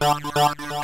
Bye.